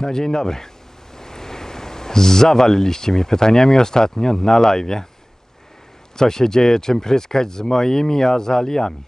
No dzień dobry. Zawaliliście mnie pytaniami ostatnio na live. Co się dzieje, czym pryskać z moimi azaliami.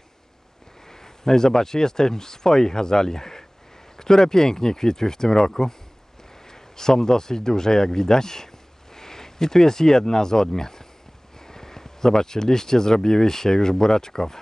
No i zobaczcie, jestem w swoich azaliach, które pięknie kwitły w tym roku. Są dosyć duże, jak widać. I tu jest jedna z odmian. Zobaczcie, liście zrobiły się już buraczkowe.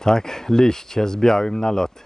Tak, liście z białym nalotem,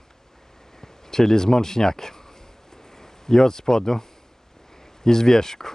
czyli z mączniakiem i od spodu i z wierzchu.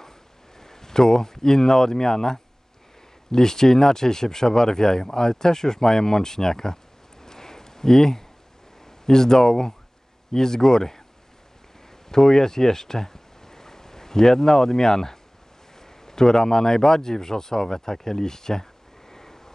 Tu inna odmiana. Liście inaczej się przebarwiają, ale też już mają mączniaka. I, i z dołu, i z góry. Tu jest jeszcze jedna odmiana, która ma najbardziej wrzosowe takie liście.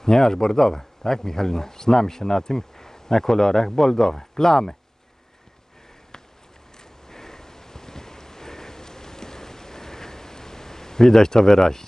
Nie aż bordowe, tak Michalina? Znam się na tym, na kolorach bordowe. Plamy. Widać to wyraźnie.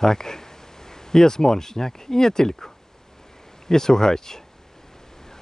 Tak. Jest mączniak i nie tylko. I słuchajcie.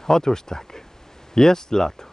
Otóż tak. Jest lato.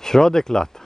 Środek lata.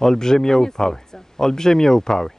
Olbrzymie Koniec upały. lipca. Olbrzymie upały.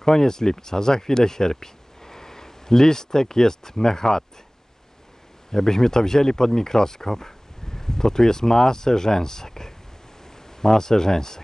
Koniec lipca. Za chwilę sierpień. Listek jest mechaty. Jakbyśmy to wzięli pod mikroskop, to tu jest masę rzęsek. Masę rzęsek.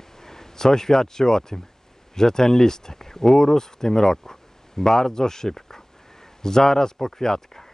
Co świadczy o tym, że ten listek urósł w tym roku bardzo szybko, zaraz po kwiatkach.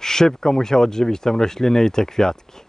Szybko musiał odżywić tę roślinę i te kwiatki.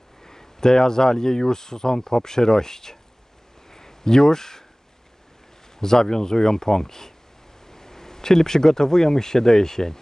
Te azalie już są po przyroście. Już zawiązują pąki. Czyli przygotowują się do jesieni.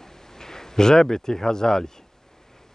Żeby tych azalii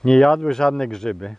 nie jadły żadne grzyby,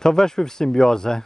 to weszły w symbiozę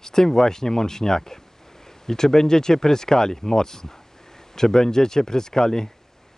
z tym właśnie mączniakiem. I czy będziecie pryskali mocno, czy będziecie pryskali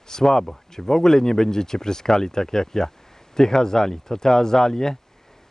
słabo, czy w ogóle nie będziecie pryskali tak jak ja tych azali, to te azalie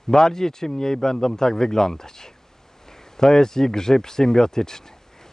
bardziej czy mniej będą tak wyglądać. To jest ich grzyb symbiotyczny.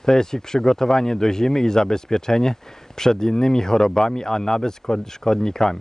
To jest ich przygotowanie do zimy i zabezpieczenie przed innymi chorobami, a nawet szkod- szkodnikami.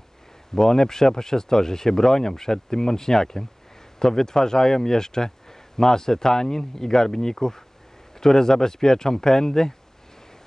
Bo one prze- przez to, że się bronią przed tym mączniakiem, to wytwarzają jeszcze masę tanin i garbników, które zabezpieczą pędy,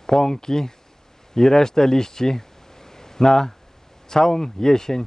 pąki i resztę liści na całą jesień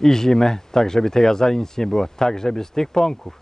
i zimę, tak żeby tej azali nic nie było, tak żeby z tych pąków,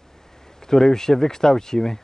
które już się wykształciły,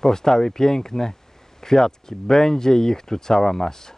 powstały piękne kwiatki. Będzie ich tu cała masa.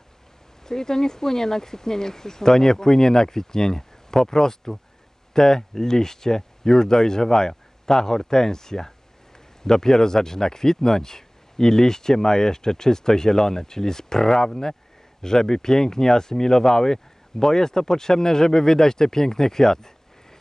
Czyli to nie wpłynie na kwitnienie w przyszłym To nie roku. wpłynie na kwitnienie. Po prostu te liście już dojrzewają. Ta hortensja dopiero zaczyna kwitnąć i liście ma jeszcze czysto zielone, czyli sprawne, żeby pięknie asymilowały, bo jest to potrzebne, żeby wydać te piękne kwiaty.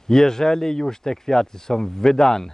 Jeżeli już te kwiaty są wydane,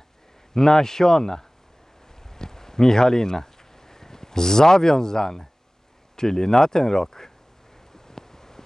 nasiona Michalina zawiązane, czyli na ten rok,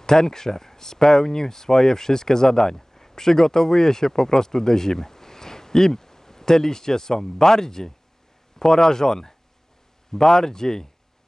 ten krzew spełnił swoje wszystkie zadania. Przygotowuje się po prostu do zimy. I te liście są bardziej porażone, bardziej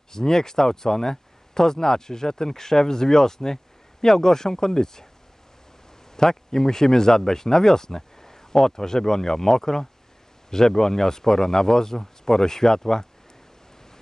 zniekształcone, to znaczy, że ten krzew z wiosny miał gorszą kondycję. Tak? I musimy zadbać na wiosnę o to, żeby on miał mokro, żeby on miał sporo nawozu, sporo światła,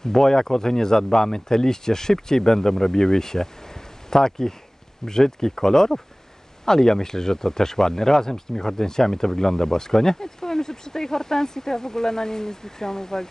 bo jak o to nie zadbamy, te liście szybciej będą robiły się takich brzydkich kolorów, ale ja myślę, że to też ładne. Razem z tymi hortensjami to wygląda bosko, nie? Ja powiem, że przy tej hortensji to ja w ogóle na niej nie zwróciłam uwagi.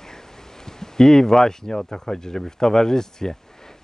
I właśnie o to chodzi, żeby w towarzystwie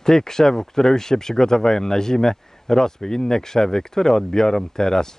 tych krzewów, które już się przygotowałem na zimę, rosły inne krzewy, które odbiorą teraz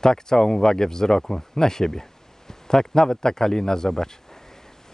tak całą uwagę wzroku na siebie. Tak, nawet ta kalina, zobacz,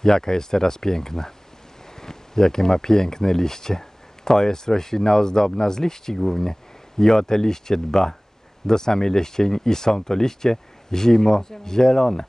jaka jest teraz piękna. Jakie ma piękne liście. To jest roślina ozdobna z liści głównie. I o te liście dba do samej liścieni. I są to liście zimo-zielone.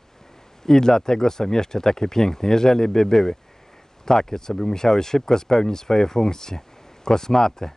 I dlatego są jeszcze takie piękne. Jeżeli by były takie, co by musiały szybko spełnić swoje funkcje, kosmate,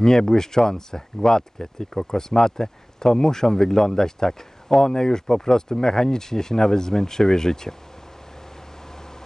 nie błyszczące, gładkie, tylko kosmate, to muszą wyglądać tak. One już po prostu mechanicznie się nawet zmęczyły życiem.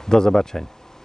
Do zobaczenia.